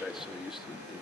paradise so used to.